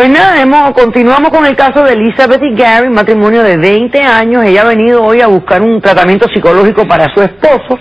Pues nada, hemos, continuamos con el caso de Elizabeth y Gary, matrimonio de 20 años. Ella ha venido hoy a buscar un tratamiento psicológico para su esposo,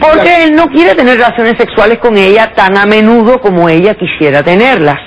porque él no quiere tener relaciones sexuales con ella tan a menudo como ella quisiera tenerlas.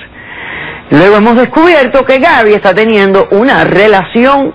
Luego hemos descubierto que Gary está teniendo una relación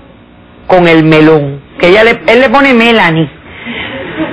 con el melón, que ella le, él le pone Melanie.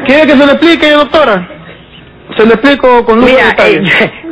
¿Quiere que se lo explique, doctora? Se lo explico con de Mira, detalle.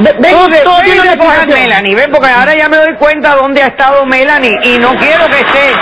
ven, ven, Todo- ven, todo ven explicación. Melanie, ven, porque ahora ya me doy cuenta dónde ha estado Melanie y no quiero que esté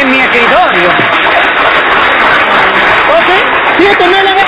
en mi escritorio. Ok, este es Melanie.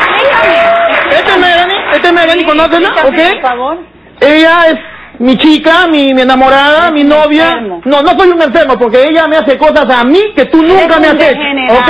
Este es Melanie, este es Melanie, ¿conócela? Por Ok. favor. Ella es mi chica, mi, mi enamorada, mi novia. enfermo. No, no soy un enfermo, porque ella me hace cosas a mí que tú nunca Eres me degenerado. ¿Ok?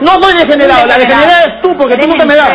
No soy degenerado, la degenerada es tú, porque tú Eres nunca me das.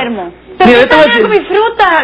Mira, yo te voy a con mi fruta.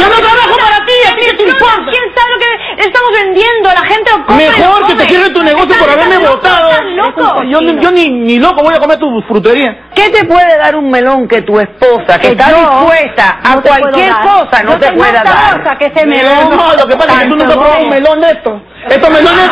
Yo no trabajo para ti, ¿a ti qué te importa? ¿Quién sabe lo que estamos vendiendo? La gente lo come. Mejor lo que te cierre tu negocio por haberme votado. estás loco. Yo, ni- yo ni, ni loco voy a comer tu frutería. ¿Qué te puede dar un melón que tu esposa, que, Que está dispuesta a no te cualquier dar. cosa, no Yo te pueda dar? que ese melón. No, lo que pasa es que tú has probado un melón de esto. Estos melones,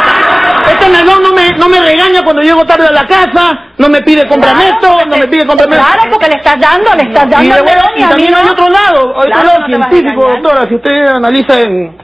este melón no me, no me regaña cuando llego tarde a la casa, no me pide cómprame esto, no me pide cómprame esto. Claro, porque le estás dando, le estás dando y también hay otro lado, otro Claro, lado no científico, doctora, si usted analiza en,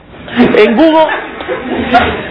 en Google,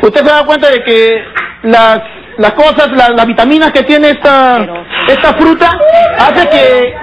usted se da cuenta de que las, las cosas, la- las vitaminas que tiene esta, esta fruta, hace que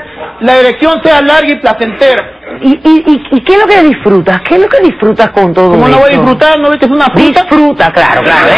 la erección sea larga y placentera. ¿Y, y, y, y qué es lo que disfrutas? ¿Qué es lo que disfrutas con todo ¿Cómo no voy a esto? disfrutar? ¿No ves que es una fruta? Disfruta, claro, claro. ¿eh?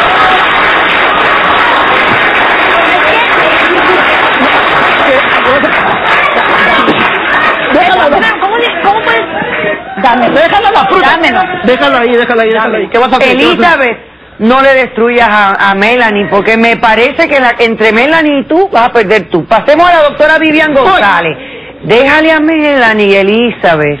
Dame. déjala la fruta. Dámelo. Déjala ahí, déjala ahí, déjala ahí. ¿Qué vas a hacer? Elizabeth, no le destruyas a, a Melanie, porque me parece que la, entre Melanie y tú vas a perder tú. Pasemos a la doctora Vivian González. Déjale a Melanie y Elizabeth.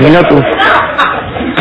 Dilo tú.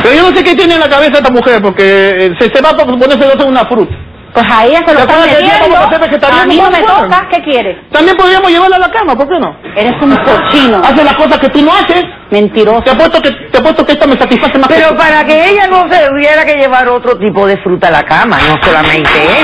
Pero yo no sé qué tiene en la cabeza esta mujer, porque eh, se, se va a ponerse dos en una fruta. Pues a ella se lo ¿Te están metiendo. A mí no me Bueno. toca. ¿Qué quieres? También podríamos llevarla a la cama, ¿por qué no? Eres un cochino. Hace las cosas que tú no haces. Mentiroso. Te apuesto que, te apuesto que esta me satisface más Pero para que ella no se hubiera que llevar otro tipo de fruta a la cama, no solamente eso.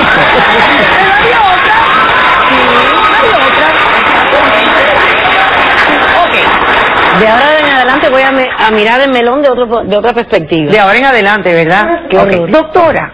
De ahora en adelante voy a, me- a mirar el melón de, otro, de otra perspectiva. De ahora en adelante, ¿verdad? Qué Ok. Doctora,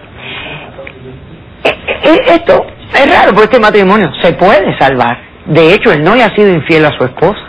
esto es raro, porque este matrimonio se puede salvar. De hecho, él no le ha sido infiel a su esposa.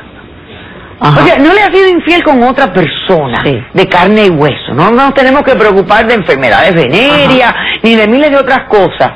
O sea, no le ha sido infiel con otra persona Sí. de carne y hueso. No nos tenemos que preocupar de enfermedades venéreas ni de miles de otras cosas.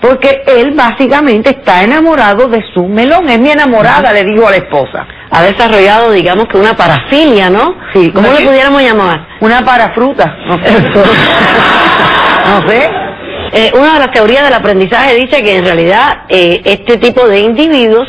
Porque él básicamente está enamorado de su melón. Es mi enamorada, le dijo a la esposa. Ha desarrollado, digamos que una parafilia, ¿no? Sí, ¿Cómo ¿cómo le pudiéramos llamar? Una parafruta. No sé. no sé. Eh, una de las teorías del aprendizaje dice que en realidad eh, este tipo de individuos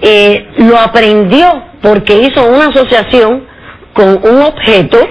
eh, lo aprendió porque hizo una asociación con un objeto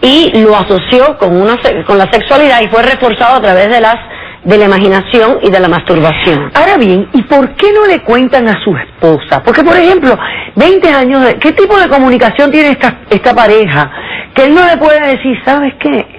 y lo asoció con, una, con la sexualidad y fue reforzado a través de las de la imaginación y de la masturbación. Ahora bien, ¿y por qué no le cuentan a su esposa? Porque, por ejemplo, 20 años, de, ¿qué tipo de comunicación tiene esta, esta pareja? Que él no le puede decir, ¿sabes qué?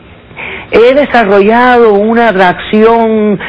He desarrollado una atracción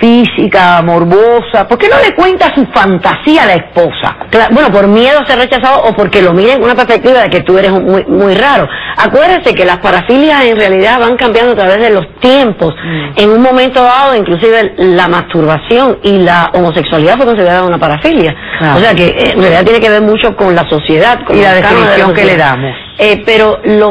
física, morbosa. ¿Por qué no le cuenta su fantasía a la esposa? Bueno, por miedo a ser rechazado o porque lo miren con una perspectiva de que tú eres muy, muy raro. Acuérdese que las parafilias en realidad van cambiando a través de los tiempos. Mm. En un momento dado, inclusive la masturbación y la homosexualidad fue considerada una parafilia. Claro. O sea que eh, en realidad tiene que ver mucho con la sociedad. Con Y la de definición que le damos. Eh, pero lo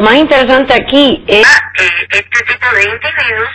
más interesante aquí es... este tipo de individuos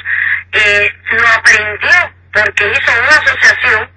eh, lo aprendió porque hizo una asociación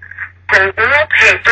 con un objeto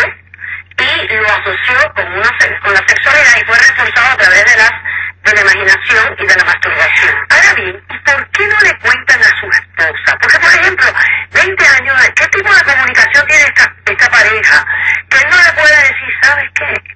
y lo asoció con, una, con la sexualidad y fue reforzado a través de, las, de la imaginación y de la masturbación. Ahora bien, ¿y por qué no le cuentan a su esposa? Porque, por ejemplo, 20 años, ¿qué tipo de comunicación tiene esta, esta pareja? Que él no le puede decir, ¿sabes qué?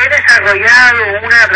he desarrollado una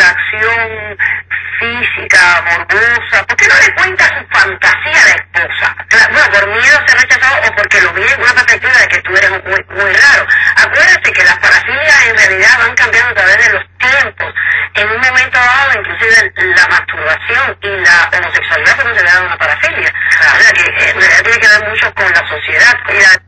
física, morbosa, ¿por qué no le cuenta su fantasía de esposa? Bueno, por miedo a ser rechazado o porque lo viene en una perspectiva de que tú eres muy, muy raro. Acuérdate que las parafilias en realidad van cambiando a través de los tiempos. En un momento dado, inclusive la masturbación y la homosexualidad se consideran una parafilia. O sea que eh, en realidad tiene que ver mucho con la sociedad y la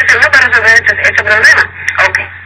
este para resolver ese, ese problema. Okay.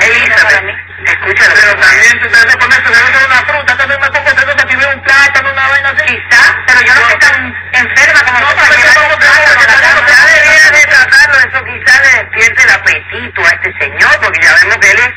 Elizabeth, escúchalo. Pero también se te pone se debe una fruta, también me pongo se te pide un plátano, una vaina así. Quizá, pero yo no estoy tan enferma como No, tú para que llevar vamos un a- plátano, vamos a- Natalia. Ya debiera de tratarlo, eso quizá le despierte el apetito a este señor, porque ya vemos que él es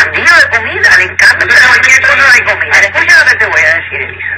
andillo de comida, le encanta cualquier cosa de comida. Escucha lo que te voy a decir, Elisa.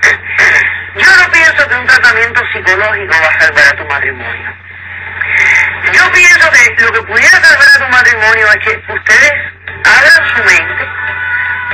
Yo no pienso que un tratamiento psicológico va a salvar a tu matrimonio. Lo que pudiera salvar a tu matrimonio es que ustedes abran su mente,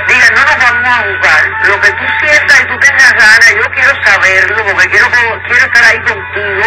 digan, no nos vamos a jugar, lo que tú sientas y tú tengas ganas, yo quiero saberlo, porque quiero, quiero estar ahí contigo,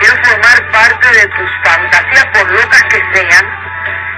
quiero formar parte de tus fantasías, por locas que sean,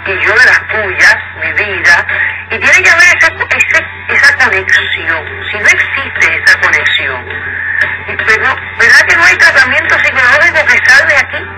y yo de las tuyas, mi vida, y tiene que haber ese, ese- esa conexión. Si no existe esa conexión, pero, ¿verdad que no hay tratamiento psicológico que salve aquí?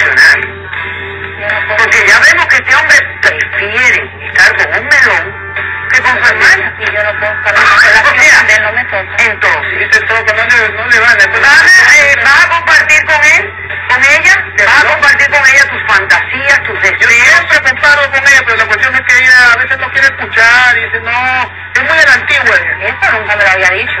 Dice todo que no le, no le van, ¿Vas a, eh, vas a compartir con él, con ella? ¿Vas a compartir con ella tus fantasías, tus Yo deseos? siempre comparo con ella, pero la cuestión es que ella a veces no quiere escuchar y dice, no, es muy de la antigua. ella. Eso nunca me lo había dicho.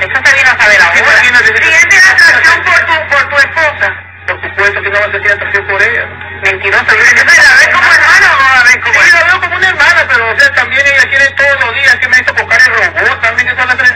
Eso se vino a saber ahora. Imagínate, Si él tiene atracción por tu, por tu esposa, Por supuesto que no va a sentir atracción por ella. mentiroso, yo ¿la ves como hermana o no la ves como Sí, la veo como una hermana, pero o sea, también ella quiere todos los días que me hizo tocar el robot, también que son las tres.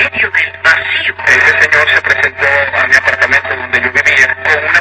Ese señor se presentó a mi apartamento donde yo vivía con una